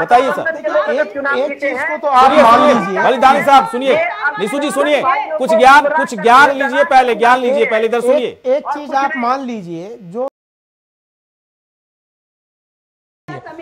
बताइए सर। एक एक चीज़ को तो आप मान लीजिए। बलिदानी साहब सुनिए। निशु जी सुनिए। कुछ ज्ञान कुछ ज्ञान लीजिए पहले ज्ञान लीजिए पहले इधर सुनिए। एक, एक चीज़ आप मान लीजिए जो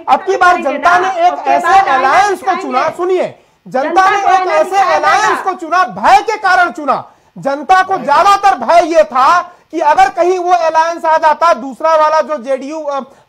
अब की बार जनता ने एक ऐसे अलायंस को चुना सुनिए। जनता ने एक ऐसे अलायंस को चुना भय के कारण चुना। जनता को ज़्यादातर भय ये था कि अगर कहीं वो अलायंस आ जाता दूसरा वाला जो जेडीयू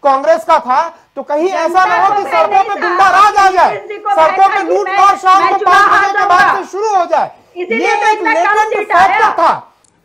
कांग्रेस का था तो कहीं ऐसा ना हो कि सड़कों पे गुंडा राज आ जाए। सड़कों पे लूट मार शाम को पाँच बजे के बाद से शुरू हो जाए। ये एक लेटेंट फैक्टर था।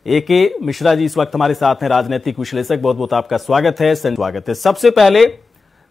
ए के मिश्रा जी इस वक्त हमारे साथ हैं राजनीतिक विश्लेषक। बहुत बहुत आपका स्वागत है स्वागत है। सबसे पहले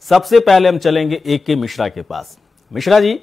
सबसे पहले हम चलेंगे ए के मिश्रा के पास। मिश्रा जी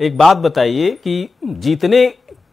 एक बात बताइए कि जीतने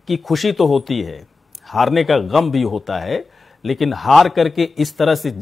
की खुशी तो होती है हारने का गम भी होता है लेकिन हार करके इस तरह से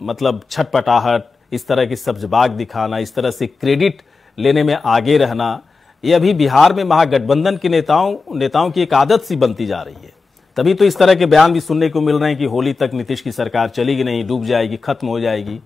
मतलब छटपटाहट, इस तरह की सब्जबाग दिखाना, इस तरह से क्रेडिट लेने में आगे रहना, ये अभी बिहार में महागठबंधन के नेताओं नेताओं की एक आदत सी बनती जा रही है। तभी तो इस तरह के बयान भी सुनने को मिल रहे हैं कि होली तक नीतीश की सरकार चलेगी नहीं, डूब जाएगी, खत्म हो जाएगी।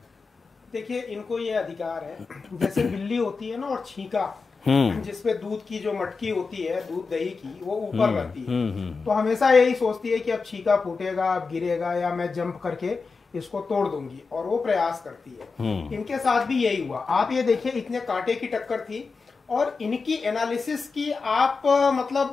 देखिए, इनको ये अधिकार है। जैसे बिल्ली होती है ना और छींका जिसपे दूध की जो मटकी होती है दूध दही की वो ऊपर रहती है। तो हमेशा यही सोचती है कि अब छीका फूटेगा अब गिरेगा या मैं जंप करके इसको तोड़ दूँगी। और वो प्रयास करती है। इनके साथ भी यही हुआ। आप ये देखिए इतने कांटे की टक्कर थी। और इनकी एनालिसिस की आप मतलब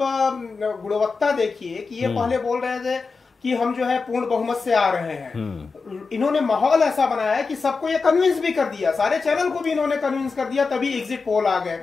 गुणवत्ता देखिए कि ये पहले बोल रहे थे कि हम जो है पूर्ण बहुमत से आ रहे हैं। इन्होंने माहौल ऐसा बनाया है कि सबको ये कन्विंस भी कर दिया। सारे चैनल को भी इन्होंने कन्विंस कर दिया तभी एग्जिट पोल आ गए।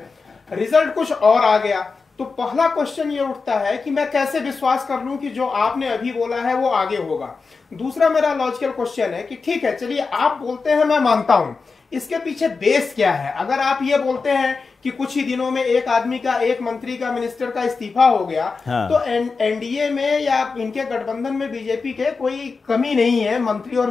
रिज़ल्ट कुछ और आ गया। तो पहला क्वेश्चन ये उठता है कि मैं कैसे विश्वास कर लूँ कि जो आपने अभी बोला है वो आगे होगा। दूसरा मेरा लॉजिकल क्वेश्चन है कि ठीक है, चलिए आप बोलते हैं, मैं मानता हूँ। इसके पीछे बेस क्या है? अगर आप ये बोलते हैं कि कुछ ही दिनों में एक आदमी का एक मंत्री का मिनिस्टर का इस्तीफा हो गया हाँ। तो एनडीए में या इनके गठबंधन में बीजेपी के कोई कमी नहीं है मंत्री और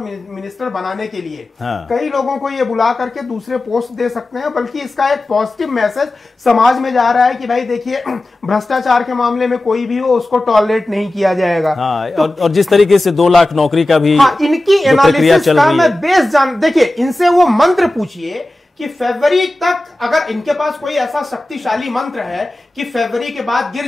मिनिस्टर बनाने के लिए हाँ। कई लोगों को ये बुला करके दूसरे पोस्ट दे सकते हैं बल्कि इसका एक पॉजिटिव मैसेज समाज में जा रहा है कि भाई देखिए भ्रष्टाचार के मामले में कोई भी हो उसको टॉलरेट नहीं किया जाएगा हाँ, तो, और, और जिस तरीके से दो लाख नौकरी का भी हाँ, इनकी एनालिसिस का मैं बेस जान देखिए इनसे वो मंत्र पूछिए कि फरवरी तक अगर इनके पास कोई ऐसा शक्तिशाली मंत्र है कि फरवरी के बाद गिर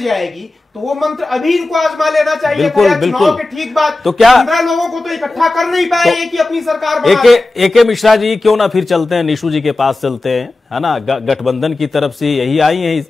जाएगी तो वो मंत्र अभी इनको आजमा लेना चाहिए। बिल्कुल बिल्कुल। के ठीक बात तो क्या पंद्रह लोगों को तो इकट्ठा कर नहीं पाए तो, कि अपनी सरकार एके एके मिश्रा जी क्यों ना फिर चलते हैं निशु जी के पास चलते हैं है ना? गठबंधन की तरफ़ से यही आई है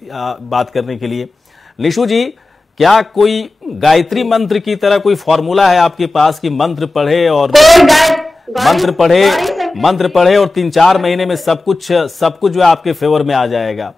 बात करने के लिए। निशु जी क्या कोई गायत्री मंत्र की तरह कोई फॉर्मूला है आपके पास कि मंत्र पढ़े और मंत्र पढ़े? मंत्र पढ़े और तीन चार महीने में सब कुछ सब कुछ जो है आपके फेवर में आ जाएगा।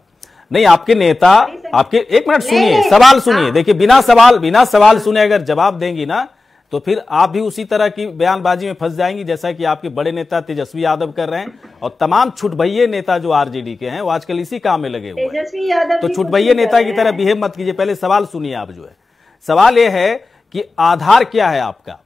नहीं आपके नेता आपके एक मिनट सुनिए सवाल सुनिए। देखिए बिना सवाल बिना सवाल सुने अगर जवाब देंगी ना तो फिर आप भी उसी तरह की बयानबाजी में फंस जाएँगी जैसा कि आपके बड़े नेता तेजस्वी यादव कर रहे हैं और तमाम छुटभैये नेता जो आरजेडी के हैं वो आजकल इसी काम में लगे हुए हैं। तो छुटभैये नेता की तरह बिहेव मत कीजिए पहले सवाल सुनिए आप जो है। सवाल यह है कि आधार क्या है आपका?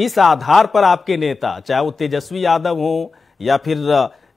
किस आधार पर आपके नेता चाहे वो तेजस्वी यादव हो या फिर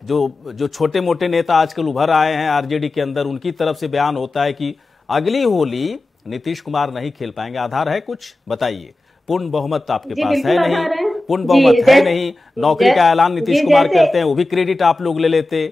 जो जो छोटे मोटे नेता आजकल उभर आए हैं आरजेडी के अंदर उनकी तरफ़ से बयान होता है कि अगली होली नीतीश कुमार नहीं खेल पाएँगे। आधार है कुछ? बताइए। पूर्ण बहुमत आपके पास है नहीं? पूर्ण बहुमत है नहीं? नौकरी का ऐलान नीतीश कुमार करते हैं वो भी क्रेडिट आप लोग ले लेते।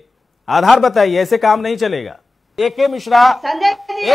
आधार बताइए ऐसे काम नहीं चलेगा। ए के मिश्रा संजय जी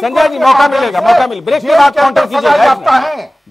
संजय जी। मौका मिलेगा मौका मिले। ब्रेक के बाद काउंटर कीजिएगा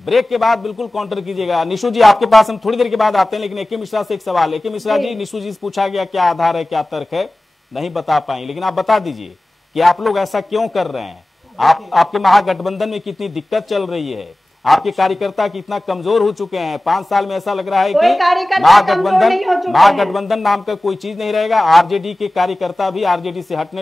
ब्रेक के बाद बिल्कुल काउंटर कीजिएगा। निशु जी आपके पास हम थोड़ी देर के बाद आते हैं लेकिन एके मिश्रा से एक सवाल एके मिश्रा जी निशु जी से पूछा गया क्या आधार है क्या तर्क है? नहीं बता पाए लेकिन आप बता दीजिए कि आप लोग ऐसा क्यों कर रहे हैं? आप आपके महागठबंधन में कितनी दिक्कत चल रही है? आपके कार्यकर्ता कितना कमज़ोर हो चुके हैं। पाँच साल में ऐसा लग रहा है कि महागठबंधन महागठबंधन नाम का कोई चीज़ नहीं रहेगा। आरजेडी के कार्यकर्ता भी आरजेडी से हटने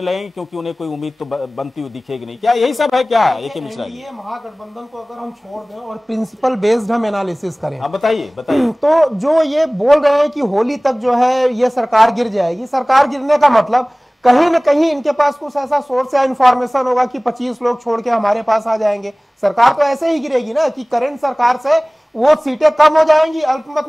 लगेंगे क्योंकि उन्हें कोई उम्मीद तो बनती हुई दिखेगी नहीं। क्या यही सब है क्या एक मिश्रा ये महागठबंधन को अगर हम छोड़ दें और प्रिंसिपल बेस्ड हम एनालिसिस करें। आप बताइए बताइए। तो जो ये बोल रहे हैं कि होली तक जो है ये सरकार गिर जाएगी। सरकार गिरने का मतलब कहीं ना कहीं इनके पास कुछ ऐसा सोर्स या इंफॉर्मेशन होगा कि 25 लोग छोड़ के हमारे पास आ जाएँगे। सरकार तो ऐसे ही गिरेगी ना कि करंट सरकार से वो सीटें कम हो जाएँगी अल्पमत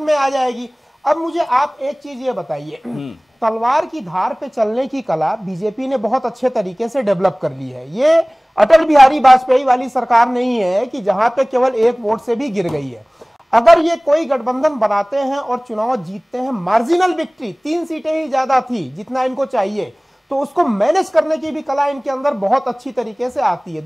में आ जाएगी। अब मुझे आप एक चीज़ ये बताइए। हम्म। तलवार की धार पे चलने की कला बीजेपी ने बहुत अच्छे तरीके से डेवलप कर ली है। ये अटल बिहारी वाजपेयी वाली सरकार नहीं है कि जहाँ पे केवल एक वोट से भी गिर गई है। अगर ये कोई गठबंधन बनाते हैं और चुनाव जीतते हैं मार्जिनल विक्ट्री तीन सीटें ही ज़्यादा थी जितना इनको चाहिए। तो उसको मैनेज करने की भी कला इनके अंदर बहुत अच्छी तरीके से आती है।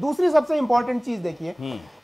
दूसरी सबसे इंपॉर्टेंट चीज़ देखिए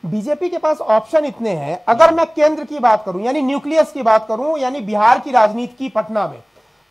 बीजेपी के पास ऑप्शन इतने हैं। अगर मैं केंद्र की बात करूँ यानी न्यूक्लियस की बात करूँ यानी बिहार की राजनीति की पटना में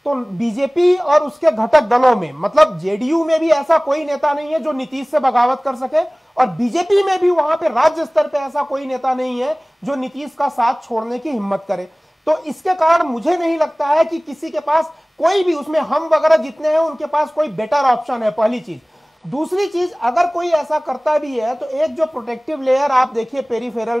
तो बीजेपी और उसके घटक दलों में मतलब जेडीयू में भी ऐसा कोई नेता नहीं है जो नीतीश से बगावत कर सके और बीजेपी में भी वहाँ पे राज्य स्तर पे ऐसा कोई नेता नहीं है जो नीतीश का साथ छोड़ने की हिम्मत करे। तो इसके कारण मुझे नहीं लगता है कि किसी के पास कोई भी उसमें हम वगैरह जितने हैं उनके पास कोई बेटर ऑप्शन है पहली चीज़। दूसरी चीज़ अगर कोई ऐसा करता भी है तो एक जो प्रोटेक्टिव लेयर आप देखिए पेरीफेरल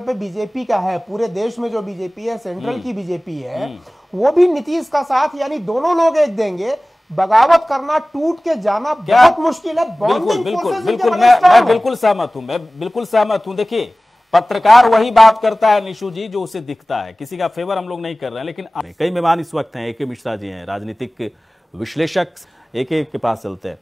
पे बीजेपी का है पूरे देश में जो बीजेपी है सेंट्रल हम्म। की बीजेपी है हम्म। वो भी नीतीश का साथ यानी दोनों लोग एक देंगे। बगावत करना टूट के जाना बहुत मुश्किल है। बिल्कुल बिल्कुल बिल्कुल मैं मैं बिल्कुल सहमत हूँ मैं बिल्कुल सहमत हूँ। देखिए पत्रकार वही बात करता है निशु जी, जो उसे दिखता है। किसी का फेवर हम लोग नहीं कर रहे हैं, लेकिन कई मेहमान इस वक्त हैं ए के मिश्रा जी हैं, राजनीतिक विश्लेषक एक के पास चलते हैं।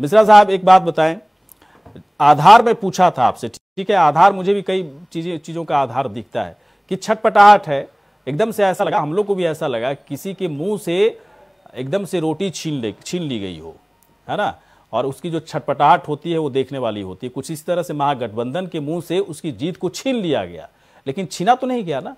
मिश्रा साहब, एक बात बताएँ। आधार में पूछा था आपसे, ठीक है, आधार मुझे भी कई चीज़ें चीज़ों का आधार दिखता है, कि छटपटाहट है। एकदम से ऐसा लगा, हम लोग को भी ऐसा लगा, किसी के मुँह से एकदम से रोटी छीन ले छीन ली गई हो, है ना? और उसकी जो छटपटाहट होती है वो देखने वाली होती है। कुछ इस तरह से महागठबंधन के मुँह से उसकी जीत को छीन लिया गया। लेकिन छीना तो नहीं गया ना।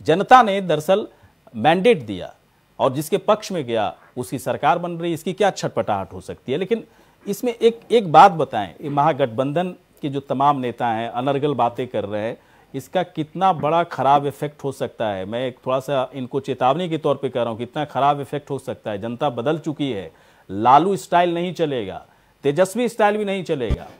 जनता ने दरअसल मैंडेट दिया और जिसके पक्ष में गया, उसकी सरकार बन रही इसकी क्या छटपटाहट हो सकती है? लेकिन इसमें एक एक बात बताएँ, ये महागठबंधन के जो तमाम नेता हैं, अनर्गल बातें कर रहे हैं, इसका कितना बड़ा खराब इफ़ेक्ट हो सकता है? मैं एक थोड़ा सा इनको चेतावनी के तौर पे कह रहा हूँ कितना खराब इफ़ेक्ट हो सकता है। जनता बदल चुकी है। लालू स्टाइल नहीं चलेगा। तेजस्वी स्टाइल भी नहीं चलेगा।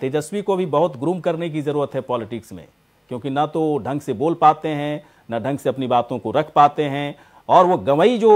तेजस्वी को भी बहुत ग्रूम करने की ज़रूरत है पॉलिटिक्स में, क्योंकि ना तो ढंग से बोल पाते हैं, ना ढंग से अपनी बातों को रख पाते हैं, और वो गवई जो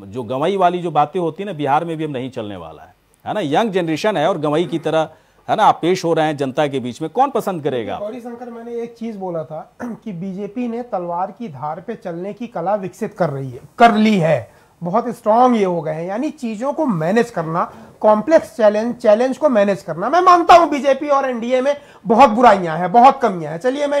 जो गवई वाली जो बातें होती है ना, बिहार में भी अब नहीं चलने वाला है। है ना? यंग जनरेशन है और गवई की तरह, है ना, आप पेश हो रहे हैं जनता के बीच में, कौन पसंद करेगा? गौरी शंकर, मैंने एक चीज़ बोला था कि बीजेपी ने तलवार की धार पे चलने की कला विकसित कर रही है, कर ली है। बहुत स्ट्रांग ये हो गए हैं, यानी चीज़ों को मैनेज करना कॉम्प्लेक्स चैलेंज चैलेंज को मैनेज करना। मैं मानता हूँ बीजेपी और एनडीए में बहुत बुराइयाँ हैं बहुत कमियाँ हैं। चलिए मैं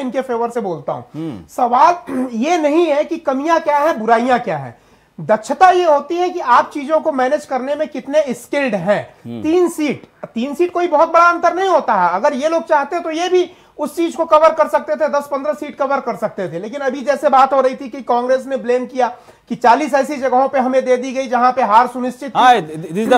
इनके फेवर से बोलता हूँ। हम्म। सवाल ये नहीं है कि कमियाँ क्या है बुराइयाँ क्या है। दक्षता ये होती है कि आप चीज़ों को मैनेज करने में कितने स्किल्ड हैं। हम्म। तीन सीट तीन सीट कोई बहुत बड़ा अंतर नहीं होता है। अगर ये लोग चाहते हैं तो ये भी उस चीज़ को कवर कर सकते थे 10-15 सीट कवर कर सकते थे। लेकिन अभी जैसे बात हो रही थी कि कांग्रेस ने ब्लेम किया कि 40 ऐसी जगहों पे हमें दे दी गई जहाँ पे हार सुनिश्चित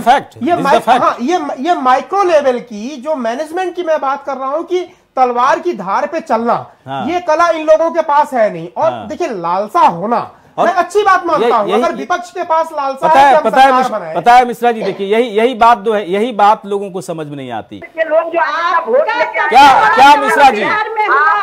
फैक्ट ये हाँ, ये ये माइक्रो लेवल की जो मैनेजमेंट की मैं बात कर रहा हूँ कि तलवार की धार पे चलना हाँ। ये कला इन लोगों के पास है नहीं। और हाँ। देखिए लालसा होना और मैं अच्छी बात मानता हूँ अगर विपक्ष के पास लालसा पता है पता है पता है मिश्रा जी देखिए यही यही बात जो है यही बात लोगों को समझ में नहीं आती। क्या क्या मिश्रा जी?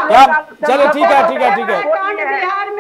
क्या चलो ठीक है ठीक है ठीक है।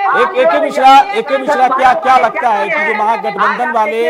एक एक मिश्रा एक मिश्रा, क्या क्या लगता है कि जो महागठबंधन वाले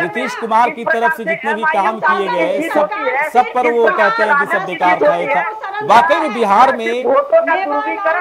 नीतीश कुमार की तरफ़ से जितने भी काम किए गए सब सब पर वो कहते हैं कि सब बेकार था। वाकई में बिहार में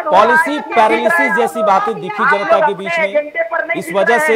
पॉलिसी पैरालिसिस जैसी बातें दिखी जनता के बीच में। इस वजह से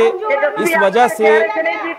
इस वजह से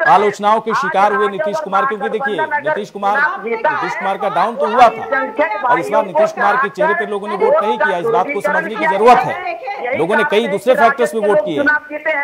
आलोचनाओं के शिकार हुए नीतीश कुमार, क्योंकि देखिए, नीतीश कुमार नीतीश कुमार का डाउन तो हुआ था। और इस बार नीतीश कुमार के चेहरे पर लोगों ने वोट नहीं किया। इस बात को समझने की ज़रूरत है। लोगों ने कई दूसरे फैक्टर्स पे वोट किए।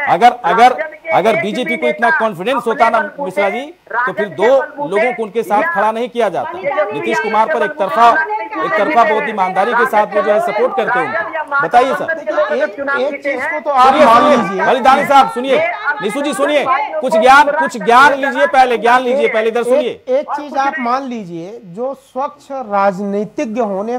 अगर अगर अगर बीजेपी को इतना कॉन्फिडेंस होता ना मिश्रा जी तो फिर दो लोगों को उनके साथ खड़ा नहीं किया जाता। नीतीश कुमार पर एक तरफा एक तरफा बहुत ईमानदारी के साथ वो जो है सपोर्ट करते हैं। बताइए सर। एक एक चीज़ को तो आप मान लीजिए। बलिदानी साहब सुनिए। निशु जी सुनिए। कुछ ज्ञान कुछ ज्ञान लीजिए पहले ज्ञान लीजिए पहले इधर सुनिए। एक चीज़ आप मान लीजिए जो स्वच्छ राजनीतिज्ञ होने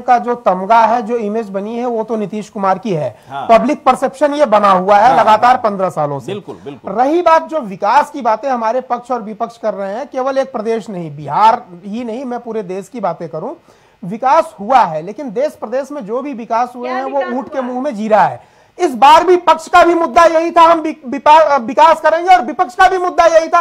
का जो तमगा है जो इमेज बनी है वो तो नीतीश कुमार की है। हाँ। पब्लिक परसेप्शन ये बना हुआ है हाँ। लगातार पंद्रह सालों से। बिल्कुल बिल्कुल। रही बात जो विकास की बातें हमारे पक्ष और विपक्ष कर रहे हैं केवल एक प्रदेश नहीं बिहार ही नहीं मैं पूरे देश की बातें करूँ। विकास हुआ है लेकिन देश प्रदेश में जो भी विकास हुए हैं वो ऊँट के मुँह में जीरा है। इस बार भी पक्ष का भी मुद्दा यही था हम विकास करेंगे और विपक्ष का भी मुद्दा यही था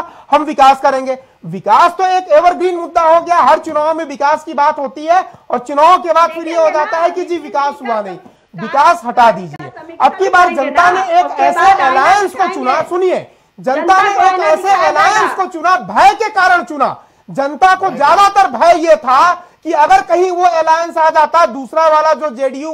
हम विकास करेंगे। विकास तो एक एवरग्रीन मुद्दा हो गया हर चुनाव में विकास की बात होती है और चुनाव के बाद फिर ये हो जाता है कि जी विकास हुआ नहीं। विकास हटा दीजिए। अब की बार जनता ने एक ऐसे अलायंस को चुना सुनिए जनता ने एक ऐसे अलायंस को चुना भय के कारण चुना। जनता को ज़्यादातर भय ये था कि अगर कहीं वो अलायंस आ जाता दूसरा वाला जो जेडीयू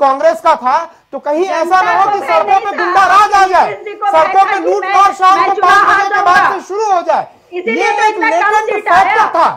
कांग्रेस का था तो कहीं ऐसा ना हो कि सड़कों पे गुंडा राज आ जाए। सड़कों पे लूट मार शाम को पाँच बजे के बाद से शुरू हो जाए। ये एक लेटेंट फैक्टर था।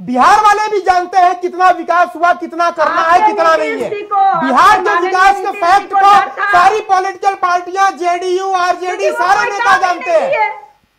बिहार वाले भी जानते हैं कितना विकास हुआ कितना करना है कितना नहीं है। बिहार के विकास के फैक्ट को सारी पॉलिटिकल पार्टियाँ जेडीयू आरजेडी सारे नेता जानते हैं।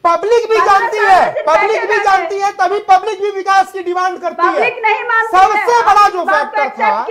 पब्लिक भी जानती है पब्लिक भी जानती है तभी पब्लिक भी विकास की डिमांड करती है। सबसे बड़ा जो फैक्टर था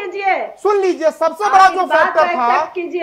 सुन लीजिए सबसे बड़ा जो फैक्टर था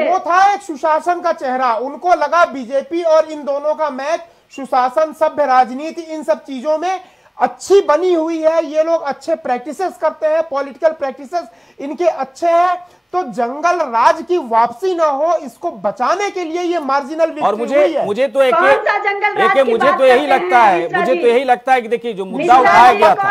वो था एक सुशासन का चेहरा। उनको लगा बीजेपी और इन दोनों का मैच सुशासन सभ्य राजनीति इन सब चीज़ों में अच्छी बनी हुई है। ये लोग अच्छे प्रैक्टिसेस करते हैं पॉलिटिकल प्रैक्टिसेस इनके अच्छे हैं। तो जंगल राज की वापसी ना हो इसको बचाने के लिए ये मार्जिनल और मुझे है। मुझे तो एक एक मुझे तो यही लगता है मुझे तो यही लगता है कि देखिए जो मुद्दा उठाया गया था।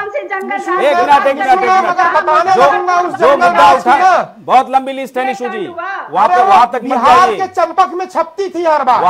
एक मिनट एक मिनट जो मुद्दा उठा बहुत लंबी लिस्ट है निशु जी। वहाँ पे वहाँ तक बिहार के चंपक में छपती थी हर बार।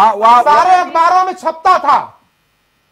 सारे अखबारों में छपता था।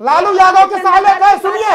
लालू यादव के साले सुनिए।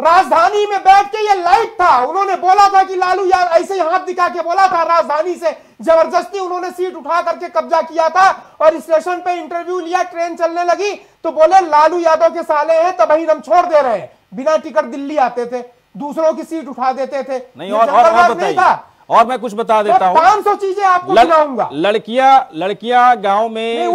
राजधानी में बैठ के ये लाइट था। उन्होंने बोला था कि लालू यार ऐसे ही हाथ दिखा के बोला था राजधानी से। ज़बरदस्ती उन्होंने सीट उठा करके कब्जा किया था और स्टेशन पे इंटरव्यू लिया ट्रेन चलने लगी। तो बोले लालू यादव के साले हैं तो भाई हम छोड़ दे रहे हैं। बिना टिकट दिल्ली आते थे दूसरों की सीट उठा देते थे। नहीं और, और, और नहीं था। और मैं कुछ बता देता हूँ। पाँच सौ चीज़ें आपको लड़ाऊँगा लड़कियाँ लड़कियाँ गाँव में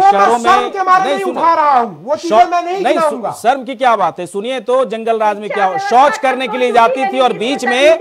शहरों में के मारे नहीं उठा रहा हूँ। वो चीज़ें मैं नहीं, नहीं शर्म की क्या बात है? सुनिए तो जंगल राज में क्या शौच करने के लिए जाती थी और बीच में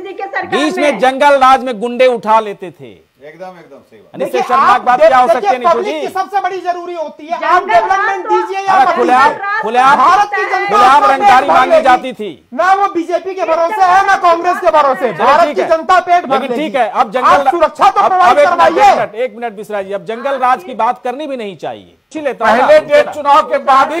बीच में। जंगल राज में गुंडे उठा लेते थे। एकदम एकदम सही बात। इससे शर्मनाक बात क्या हो सकती है निशु जी? सबसे बड़ी ज़रूरी होती है आप डेवलपमेंट दीजिए या खुलेआम खुलेआम भारत की जनता खुलेआम रंगदारी मांगी जाती थी। ना वो बीजेपी के भरोसे है ना कांग्रेस के भरोसे। भारत की जनता पेट भर ठीक है अब जंगल सुरक्षा तो प्रोवाइड करवाइए। एक मिनट बिसरा जी अब जंगल राज की बात करनी भी नहीं चाहिए। पहले डेट चुनाव के बाद ही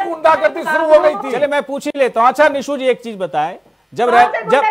गुंडागर्दी शुरू हो गई थी। चले मैं पूछ ही लेता हूँ। अच्छा निशु जी एक चीज़ बताएँ। जब रह, जब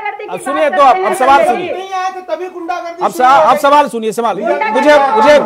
सुनिए तो अब अब सवाल सुनिए। अब अब सवाल सुनिए सवाल। मुझे मुझे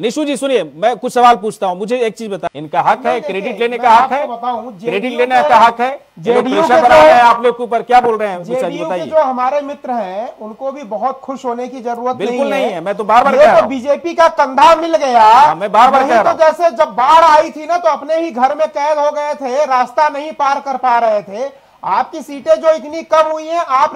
निशु जी सुनिए मैं कुछ सवाल पूछता हूँ। मुझे एक चीज़ बता इनका हक है? क्रेडिट लेने का हक है? क्रेडिट लेने का हक है? जेडीयू है आप लोग के ऊपर क्या बोल रहे हैं? बताइए। जो हमारे मित्र हैं उनको भी बहुत खुश होने की ज़रूरत बिल्कुल नहीं है मैं तो बार बार कह तो बीजेपी का कंधा मिल गया। हाँ, मैं बार बार कह रहा तो जैसे जब बाढ़ आई थी ना तो अपने ही घर में कैद हो गए थे रास्ता नहीं पार कर पा रहे थे। आपकी सीटें जो इतनी कम हुई हैं आप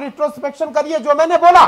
रिट्रोस्पेक्शन करिए जो मैंने बोला।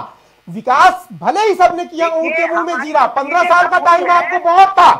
विकास भले ही सबने किया उनके मुँह में जीरा। पंद्रह साल का टाइम आपको बहुत था।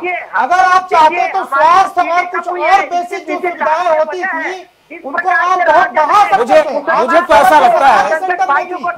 अगर आप चाहते तो स्वास्थ्य और कुछ और बेसिक जो सुविधाएँ होती थी उनको आप बहुत बढ़ा मुझे मुझे तो ऐसा लगता है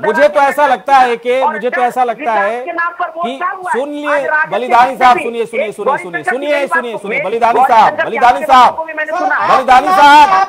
मुझे तो ऐसा लगता है कि मुझे तो ऐसा लगता है कि सुनिए बलिदानी साहब सुनिए सुनिए सुनिए सुनिए सुनिए सुनिए सुनिए बलिदानी साहब बलिदानी साहब। बलिदानी साहब।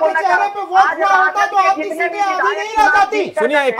सुनिए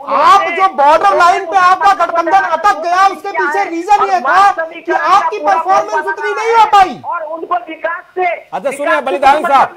आप जो बॉर्डर लाइन पे आपका गठबंधन अटक गया उसके पीछे रीजन ये था कि आपकी परफॉर्मेंस उतनी नहीं हो पाई और उनको विकास से अच्छा सुनिए बलिदानी साहब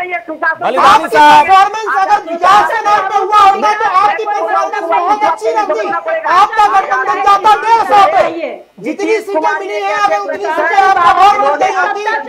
बलिदानी साहब परफॉर्मेंस अगर विकास के नाम पे हुआ होता तो आपकी परफॉर्मेंस बहुत अच्छी रहती आपका गठबंधन जाता डेढ़ सौ पे जितनी सीटें मिली है अगर उतनी सीटें आपका और होती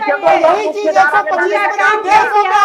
तो यही चीज़ एक सौ पच्चीस में नहीं डेढ़ सौ में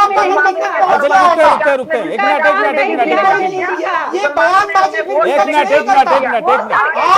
आपका रुकते रुकते एक मिनट एक मिनट एक मिनट ये बयानबाजी एक मिनट एक मिनट एक मिनट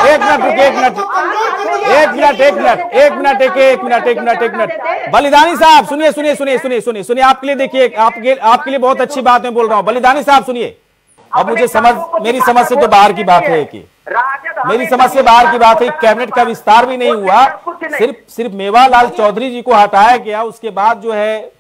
एक मिनट एक मिनट रुकिए एक मिनट एक मिनट एक मिनट एक मिनट एक एक मिनट एक मिनट एक मिनट बलिदानी साहब सुनिए सुनिए सुनिए सुनिए सुनिए सुनिए आपके लिए देखिए आपके आपके लिए बहुत अच्छी बात मैं बोल रहा हूँ बलिदानी साहब सुनिए अब मुझे समझ मेरी समझ से तो बाहर की बात है। कि मेरी समझ से बाहर की बात है कैबिनेट का विस्तार भी नहीं हुआ। सिर्फ़ सिर्फ़ मेवालाल चौधरी जी को हटाया गया। उसके बाद जो है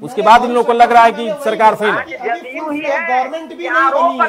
उसके बाद इन लोगों को लग रहा है कि सरकार फेल गवर्नमेंट भी नहीं बनी है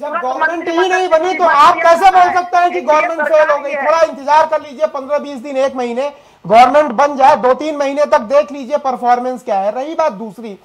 जब गवर्नमेंट ही नहीं बनी तो आप कैसे बोल सकते हैं कि गवर्नमेंट फेल हो गई? थोड़ा इंतज़ार कर लीजिए पंद्रह बीस दिन एक महीने। गवर्नमेंट बन जाए दो तीन महीने तक देख लीजिए परफॉर्मेंस क्या है। रही बात दूसरी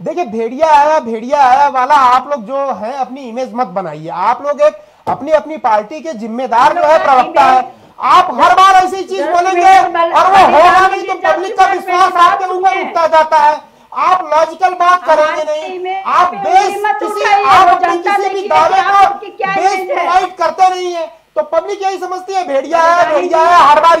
देखिए भेड़िया आया भेड़िया आया वाला आप लोग जो है अपनी इमेज मत बनाइए। आप लोग एक अपनी अपनी पार्टी के जिम्मेदार जो है प्रवक्ता है। आप हर बार ऐसी चीज़ बोलेंगे और वो होगा नहीं तो पब्लिक का विश्वास आपके ऊपर उठता जाता है। आप लॉजिकल बात करेंगे नहीं। आप बेस किसी आप अपने किसी भी दावे का बेस प्रोवाइड करते नहीं है। तो पब्लिक यही समझती है भेड़िया है भेड़िया है। हर बार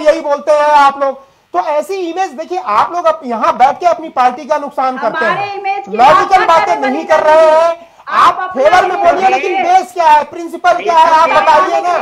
यही बोलते हैं आप लोग। तो ऐसी इमेज देखिए आप लोग यहाँ बैठ के अपनी पार्टी का नुकसान करते हैं। लॉजिकल बातें नहीं कर रहे हैं। आप फेवर में बोलिए लेकिन बेस क्या है? प्रिंसिपल क्या है? आप बताइए ना।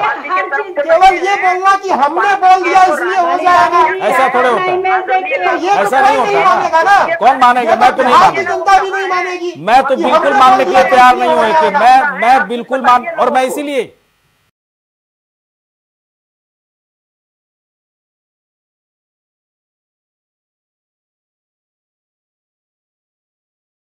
केवल ये बोलना कि हमने बोल दिया इसलिए हो जाएगा। ऐसा थोड़े होता है। तो ये तो ऐसा नहीं होता। मानेगा ना। कौन मानेगा? मैं तो नहीं मानेगा। जनता भी नहीं मानेगी मैं तो बिल्कुल मानने के लिए तैयार नहीं हो हूँ मैं मैं बिल्कुल मान और मैं इसीलिए